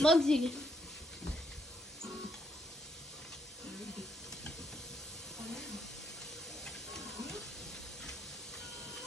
Mugzy.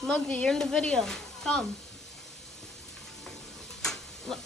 Mugzy, you're in the video. Come. Look.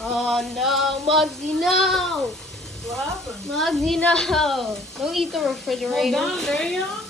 Oh no, Mugzy, no! What happened? Mugzy, no! Don't eat the refrigerator. Hold on, there you are.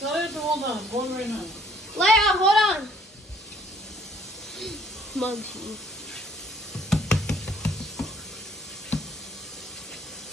Tell her to hold on. Going right now. Leia, hold on! Mugzy.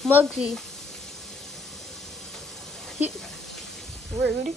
Mugzy. He, rude.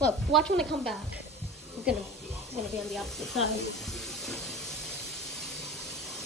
Look, watch when I come back. I'm gonna, I'm gonna be on the opposite side.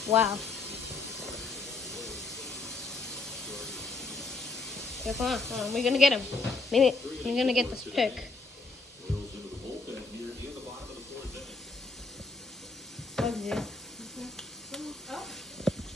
Wow. Come on, come on. We're gonna get him. We're gonna get this pick.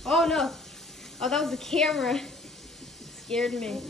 Oh no. Oh, that was the camera. Scared me.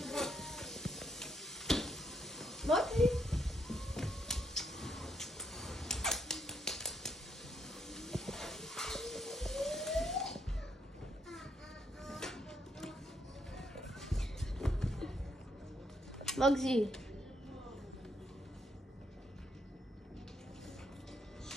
Mugzy.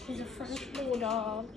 He's a French bulldog.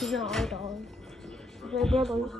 He's an our dog. They're brothers.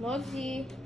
Mugzy.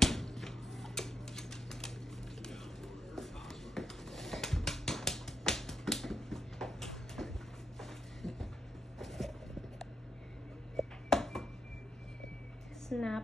Snap.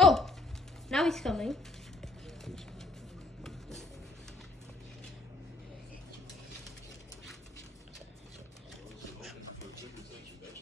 Oh! Now he's coming.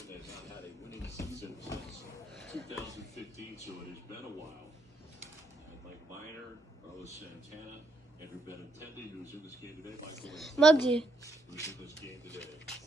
They've not had a winning season since 2015, so it has been a while. And Mike Minor, Carlos Santana, Andrew Benintendi, who's in this game today, Michael Muggsy. who's in this game today.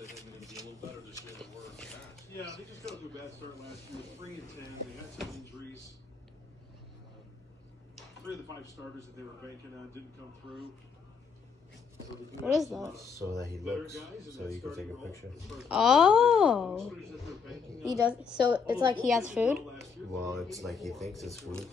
Some additions, I think, are going to be a little better this year than were in the. Yeah, they just got off to a bad start last year. Three and ten. They had some injuries. Um, three of the five starters that they were banking on didn't come through. So they do What have is some, that? So that he looks, so that you can take a picture. as far as Oh. youngsters that they're banking He does. So it's like he has food. well last year, Well, it's like he thinks it's food.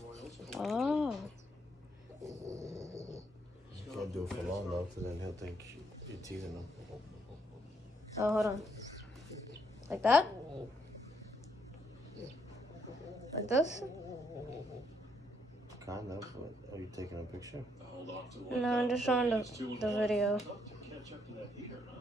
Oh. He Can't do it for long though, so then he'll think you're teasing him. Oh, hold on. Like that? Like this? Kind of, are you taking a picture? Hold on. No, I'm just showing the, the video. Enough to catch up to that leader, huh?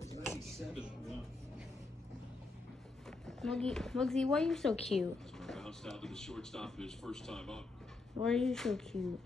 It's 97 and one. Muggy, Mugzy, why are you so cute? Bounced out to the shortstop his first time up. Why are you so cute?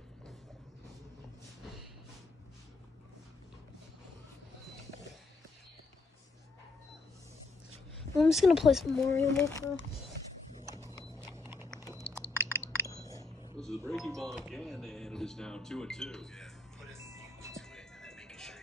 I'm just gonna play some Mario Maker. This is the breaking ball again, and it is now two and two.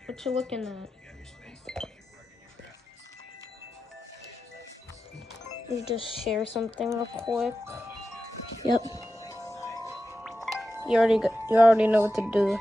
What you looking at? You just share something real quick. Yep. You already got, you already know what to do.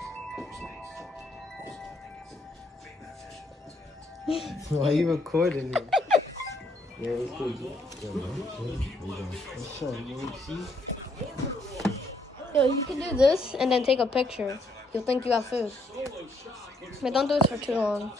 Why are you recording it? Yo, you can do this and then take a picture. You'll think you have food. But don't do this for too long.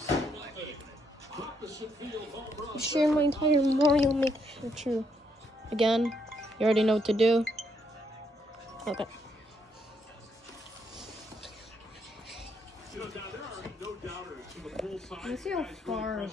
Sharing my entire Mario Maker you. Again, you already know what to do. Okay. You see how far-.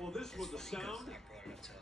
Well, this was the sound.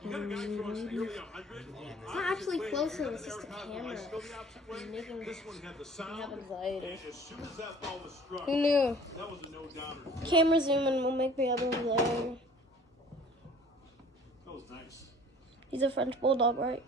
You got a guy throwing nearly 100. It's not actually close. closer, it's just a camera. Still the opposite way. He's making- This one had the sound. have anxiety. As soon as that ball was struck, Who knew? that was a no doubter. Camera zooming will make me have anxiety. That was nice. He's a French bulldog, right?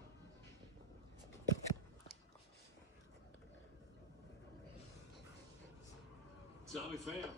Zombie fam.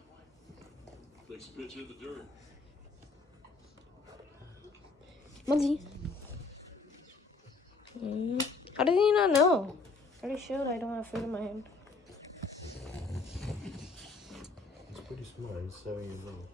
Takes a pitch in the dirt. Mugzy. Mm. How did he not know? I already showed I don't have food in my hand. He's pretty smart. He's seven years old.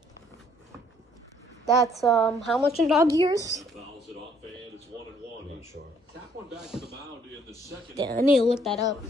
That's um how much in dog years? Fouls it off and it's one and one. I'm sure. Tap one back to the mound in the second. Yeah, I need to look that up.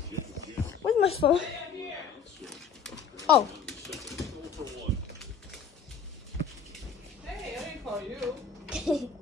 Where's my phone? Oh, Go for one. Hey, I didn't call you.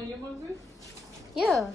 You thought I was calling you hungry? yeah.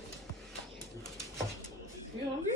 You hungry?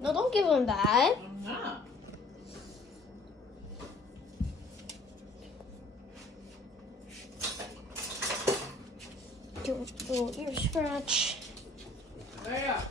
No, don't give him that. I'm not. Do a little ear scratch. Leia.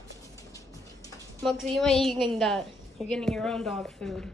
Mugzy, you ain't eating that. You're getting your own dog food.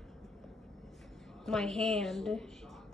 My hand.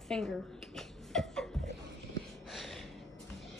Finger.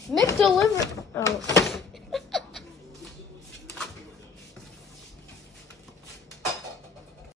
Mick deliver. Oh.